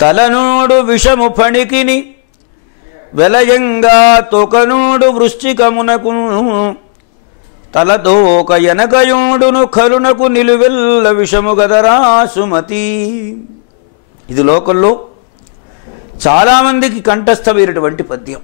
తలనోడు విషము ఫణికిని వెలయంగా తొకనూడు వృశ్చికమునకు తలతోక ఎనకయోడును కరుణకు నిలువెల్ల విషము గదరా సుమతి. ఇది లోకల్లో చాలామందికి కంఠస్థమైనటువంటి పద్యం.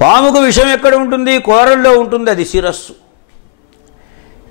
పాముకు విషం ఎక్కడ ఉంటుంది? కూరల్లో ఉంటుంది అది శిరస్సు.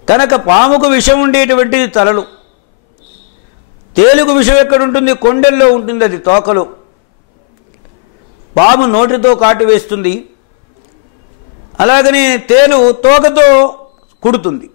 కనుక పాముకు విషం ఉండేటువంటిది తలలు. తేలుకు విషం ఎక్కడ ఉంటుంది కొండల్లో ఉంటుంది అది తోకలు. పాము నోటితో కాటు వేస్తుంది. అలాగనే తేలు తోకతో కుడుతుంది.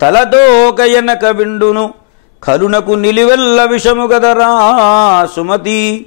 తలతో ఎనక విండును కరుణకు నిలివెల్ల విషము కదరా సుమతి.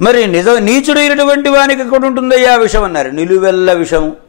మరి నిజ నీచుడైనటువంటి వానికి ఎక్కడ ఉంటుందయ్యా విషం అన్నారు. నిలువెల్ల విషము.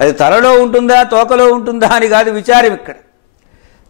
అది తలలో ఉంటుందా తోకలో ఉంటుందా అని కాదు విచారం ఇక్కడ.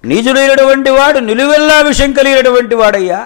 నీచుడైనటువంటి వాడు నిలువెల్లా విషం కలిగినటువంటి వాడయ్యా.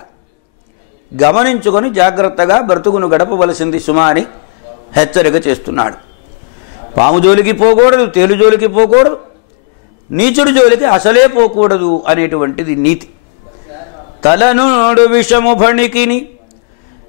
గమనించుకొని జాగ్రత్తగా బ్రతుకును గడపవలసింది సుమా అని హెచ్చరిక చేస్తున్నాడు. పాము జోలికి పోకూడదు తేలు జోలికి పోకూడదు నీచుడు జోలికి అసలే పోకూడదు అనేటువంటిది నీతి. తలనుడు విషము ఫణికిని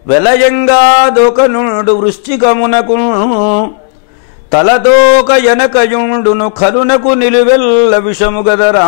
వెలయంగా దొకనుడు వృశ్చికమునకు తలదోక ఎనకయుండును కరుణకు నిలువెల్ల విషము గదరా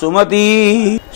సుమతి.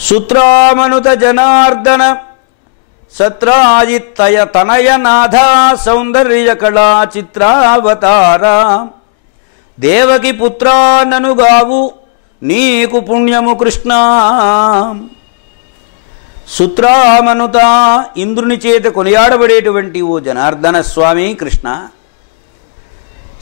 సుత్రామనుత జనార్దన సత్రాజిత్తయ తనయనాథ సౌందర్య కళా చిత్రావతార. దేవకి పుత్రాననుగావు నీకు పుణ్యము కృష్ణ. సుత్రామనుత ఇంద్రుని చేత కొనియాడబడేటువంటి ఓ జనార్దన స్వామి కృష్ణ.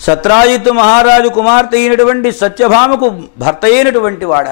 సత్రాజిత్ మహారాజు కుమార్తె అయినటువంటి సత్యభామకు భర్త అయినటువంటి వాడ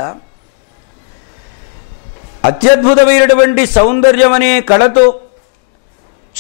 అత్యద్భుతమైనటువంటి సౌందర్యమనే కళతో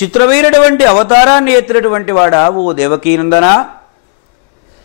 చిత్రమైనటువంటి అవతారాన్ని ఎత్తినటువంటి వాడా ఓ దేవకీనందనా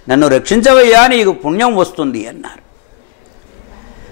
నన్ను రక్షించవయ్యా నీకు పుణ్యం వస్తుంది అన్నారు.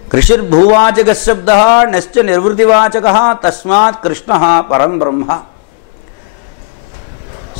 కృషిర్భూవాచక శబ్ద నశ్చ నిర్వృతివాచక తస్మాత్ కృష్ణ పరం బ్రహ్మ.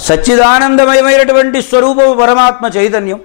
సచ్చిదానందమయమైనటువంటి స్వరూపము పరమాత్మ చైతన్యం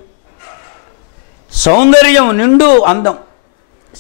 సౌందర్యం నిండు అందం.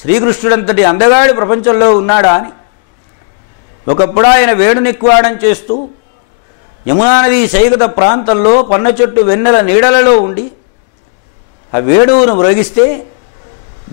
శ్రీకృష్ణుడంతటి అందగాడి ప్రపంచంలో ఉన్నాడా అని. ఒకప్పుడు ఆయన వేణునిక్వాడం చేస్తూ యమునా నది శైగత ప్రాంతంలో పన్న చెట్టు వెన్నెల నీడలలో ఉండి ఆ వేణువును మ్రోగిస్తే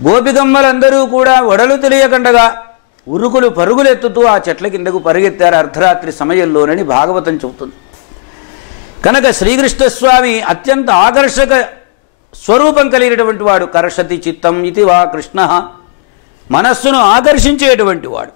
గోపికమ్మలందరూ కూడా వడలు తెలియకుండగా ఉరుకులు పరుగులెత్తుతూ ఆ చెట్ల కిందకు పరిగెత్తారు అర్ధరాత్రి సమయంలోనని భాగవతం చెబుతుంది. కనుక శ్రీకృష్ణస్వామి అత్యంత ఆకర్షక స్వరూపం కలిగినటువంటి వాడు కర్షతి చిత్తం ఇది వా కృష్ణ. మనస్సును ఆకర్షించేటువంటి వాడు.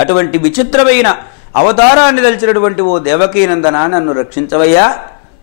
అటువంటి విచిత్రమైన అవతారాన్ని దలిచినటువంటి ఓ దేవకీనందన నన్ను రక్షించవయ్యా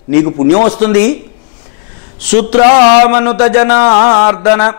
నీకు పుణ్యం వస్తుంది. సుత్రామనుత జనార్దన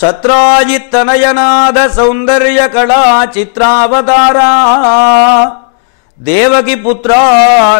సత్రాజిత్తనయనాథ సౌందర్య కళా చిత్రావతారా. దేవకి పుత్ర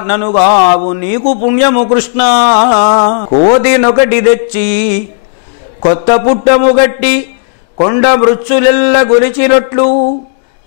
ననుగావు నీకు పుణ్యము కృష్ణ. కోదినొకటి తెచ్చి కొత్త పుట్టము గట్టి కొండ మృత్యులెల్ల గొలిచినట్లు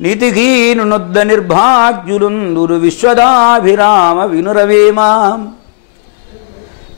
నితిహీను నొద్ద నిర్భాగ్యులుందురు విశ్వదాభిరామ వినురవేమా.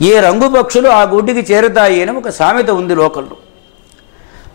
ఏ రంగు పక్షులు ఆ గుడ్డికి చేరతాయి అని ఒక సామెత ఉంది లోకల్లో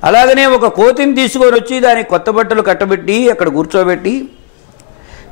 అలాగనే ఒక కోతిని తీసుకొని వచ్చి దానికి కొత్త బట్టలు కట్టబెట్టి అక్కడ కూర్చోబెట్టి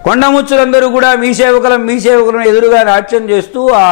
కొండముచ్చులందరూ కూడా మీ సేవకులం మీ సేవకులను ఎదురుగా నాట్యం చేస్తూ ఆ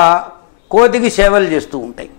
కోతికి సేవలు చేస్తూ ఉంటాయి.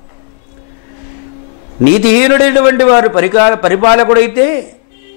నీతిహీనుడైనటువంటి వారు పరికాల పరిపాలకుడైతే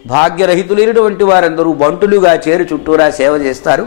భాగ్యరహితులైనటువంటి వారందరూ బంటులుగా చేరి చుట్టూరా సేవ చేస్తారు.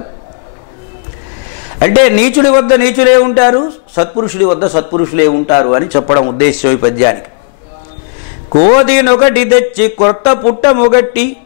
అంటే నీచుడి వద్ద నీచులే ఉంటారు సత్పురుషుడి వద్ద సత్పురుషులే ఉంటారు అని చెప్పడం ఉద్దేశ్యం ఈ పద్యానికి. కోదినొకటి తెచ్చి కొత్త పుట్టమొగట్టి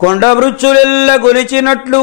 కొండ వృచ్చులెల్ల గొలిచినట్లు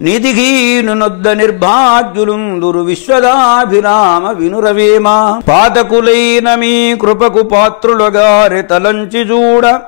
నిధిహీను నొద్ద నిర్భాగ్యులుందురు విశ్వదాభిరామ వినురవేమ. పాతకులైన మీ కృపకు పాత్రులుగారి తలంచి చూడ.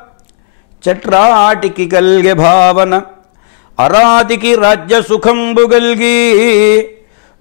చట్రాటికి కల్గె భావన. అరాతికి రాజ్య సుఖంబు గల్గి.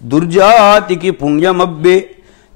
దుర్జాతికి పుణ్యమబ్బే.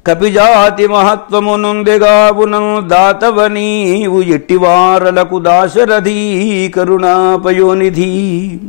కపిజాతి మహత్వమునుందెగావునం దాతవ దాతవనీవు ఎట్టివారలకు దాశరథీ కరుణాపయోనిధి.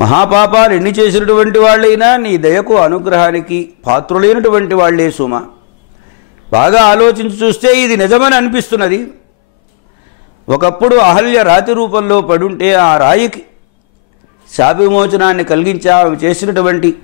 మహాపాపాలు ఎన్ని చేసినటువంటి వాళ్ళైనా నీ దయకు అనుగ్రహానికి పాత్రులైనటువంటి వాళ్ళే సుమ. బాగా ఆలోచించి చూస్తే ఇది నిజమని అనిపిస్తున్నది. ఒకప్పుడు అహల్య రాతి రూపంలో పడుంటే ఆ రాయికి శాపవిమోచనాన్ని కలిగించి ఆమె చేసినటువంటి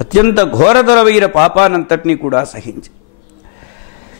అత్యంత ఘోరతరమైన పాపానంతటినీ కూడా సహించి.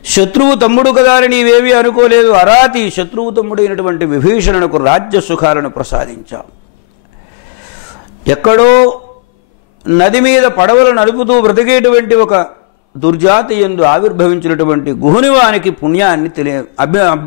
శత్రువు తమ్ముడు కదా అని నీవేమీ అనుకోలేదు అరాతి శత్రువు తమ్ముడైనటువంటి విభీషణునకు రాజ్య సుఖాలను ప్రసాదించాం. ఎక్కడో నది మీద పడవలు నడుపుతూ బ్రతికేటువంటి ఒక దుర్జాతి ఎందు ఆవిర్భవించినటువంటి గుహునివానికి పుణ్యాన్ని తెలియ అభ్య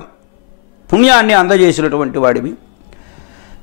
పుణ్యాన్ని అందజేసినటువంటి వాడివి.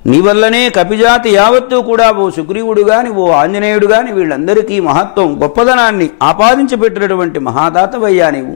నీ వల్లనే కపిజాతి యావత్తు కూడా ఓ సుగ్రీవుడు గాని ఓ ఆంజనేయుడు గాని వీళ్ళందరికీ మహత్వం గొప్పదనాన్ని ఆపాదించి పెట్టినటువంటి మహాదాతవయ్యా నీవు.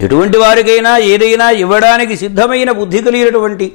ఎటువంటి వారికైనా ఏదైనా ఇవ్వడానికి సిద్ధమైన బుద్ధి కలిగినటువంటి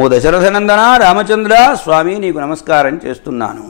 ఓ దశరథనందన రామచంద్ర స్వామి నీకు నమస్కారం చేస్తున్నాను.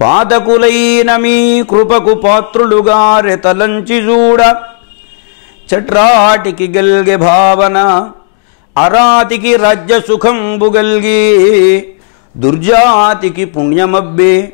పాతకులైన మీ కృపకు పాత్రులుగా రెతలంచి చూడ చట్రాటికి గెల్గే భావన అరాతికి రాజ్య సుఖంబుగల్గి దుర్జాతికి పుణ్యమబ్బే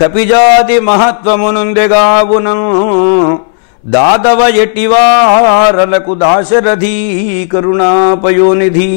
కపిజాతి మహత్వమునుందెగావును దాదవ ఎటివారలకు దాశరథీ కరుణాపయోనిధి.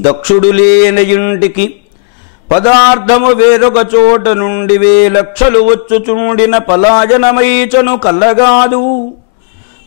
దక్షుడు లేని ఇంటికి పదార్థము వేరొక చోట నుండి వే లక్షలు వచ్చుచుండిన పలాయనమైచను కల్లగాదు.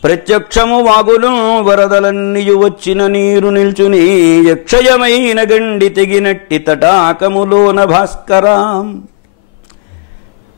ప్రత్యక్షము వాగులు వరదలన్నీయు వచ్చిన నీరు నిల్చుని యక్షయమైన గండి తెగినట్టి తటాకములోన భాస్కరా.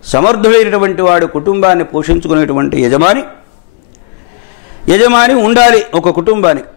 సమర్థుడైనటువంటి వాడు కుటుంబాన్ని పోషించుకునేటువంటి యజమాని. యజమాని ఉండాలి ఒక కుటుంబానికి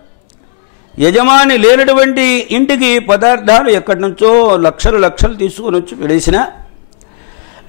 యజమాని లేనటువంటి ఇంటికి పదార్థాలు ఎక్కడి నుంచో లక్షలు లక్షలు తీసుకొని వచ్చి పెడేసినా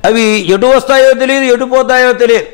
అవి ఎటు వస్తాయో తెలియదు ఎటు పోతాయో తెలియదు.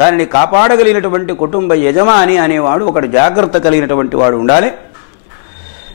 దానిని కాపాడగలిగినటువంటి కుటుంబ యజమాని అనేవాడు ఒకటి జాగ్రత్త కలిగినటువంటి వాడు ఉండాలి.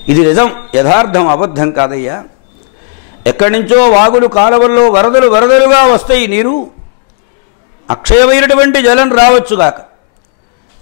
ఇది నిజం యథార్థం అబద్ధం కాదయ్యా. ఎక్కడి నుంచో వాగులు కాలవల్లో వరదలు వరదలుగా వస్తాయి నీరు. అక్షయమైనటువంటి జలం రావచ్చుగాక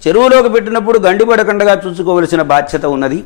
చెరువులోకి పెట్టినప్పుడు గండిపడకుండా చూసుకోవలసిన బాధ్యత ఉన్నది.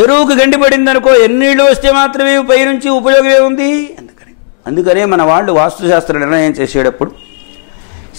చెరువుకు గండిపడిందనుకో ఎన్నీళ్ళు వస్తే మాత్రమే పైనుంచి ఉపయోగమే ఉంది. అందుకని అందుకనే మన వాళ్ళు వాస్తుశాస్త్ర నిర్ణయం చేసేటప్పుడు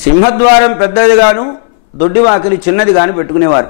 సింహద్వారం పెద్దదిగాను దొడ్డి వాకిలి చిన్నది గాను పెట్టుకునేవారు.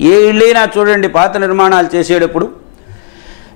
ఏ ఇళ్ళైనా చూడండి పాత నిర్మాణాలు చేసేటప్పుడు.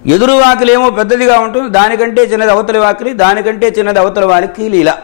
ఎదురు వాకిలి ఏమో పెద్దదిగా ఉంటుంది దానికంటే చిన్నది అవతలి వాకిలి దానికంటే చిన్నది అవతలి వాలికి ఇలా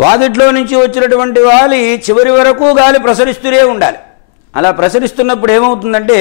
వాదిట్లో నుంచి వచ్చినటువంటి వాలి చివరి వరకు గాలి ప్రసరిస్తూనే ఉండాలి. అలా ప్రసరిస్తున్నప్పుడు ఏమవుతుందంటే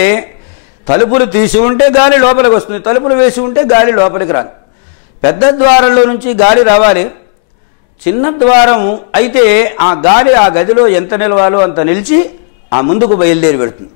తలుపులు తీసి ఉంటే గాలి లోపలికి వస్తుంది తలుపులు వేసి ఉంటే గాలి లోపలికి రాదు. పెద్ద ద్వారంలో నుంచి గాలి రావాలి. చిన్న ద్వారం అయితే ఆ గాలి ఆ గదిలో ఎంత నిలవాలో అంత నిలిచి ఆ ముందుకు బయలుదేరి పెడుతుంది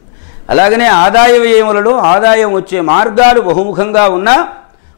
అలాగనే ఆదాయ వ్యయములలో ఆదాయం వచ్చే మార్గాలు బహుముఖంగా ఉన్నా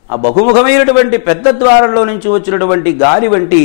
ఆ బహుముఖమైనటువంటి పెద్ద ద్వారంలో నుంచి వచ్చినటువంటి గాలి వంటి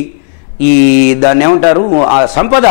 ఈ దాన్ని ఏమంటారు ఆ సంపద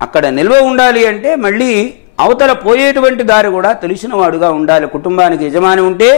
అక్కడ నిల్వ ఉండాలి అంటే మళ్ళీ అవతల పోయేటువంటి దారి కూడా తెలిసిన వాడుగా ఉండాలి. కుటుంబానికి యజమాని ఉంటే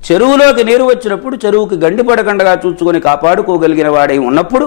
చెరువులోకి నీరు వచ్చినప్పుడు చెరువుకి గండి పడకుండా చూసుకొని కాపాడుకోగలిగిన వాడై ఉన్నప్పుడు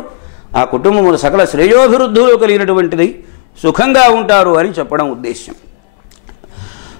ఆ కుటుంబములు సకల శ్రేయోభివృద్ధులు కలిగినటువంటిది సుఖంగా ఉంటారు అని చెప్పడం ఉద్దేశ్యం.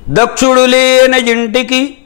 దక్షుడు లేని ఇంటికి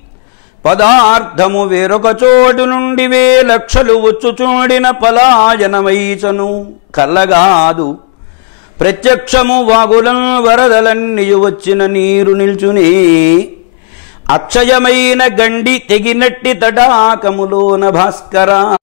పదార్థము వేరొక చోటు నుండి వే లక్షలు వచ్చుచూడిన పలాయనమైచను. కల్లగాదు ప్రత్యక్షము వాగులం వరదలన్నీయు వచ్చిన నీరు నిల్చుని. అక్షయమైన గండి తెగినట్టి తటాకములోన భాస్కరా.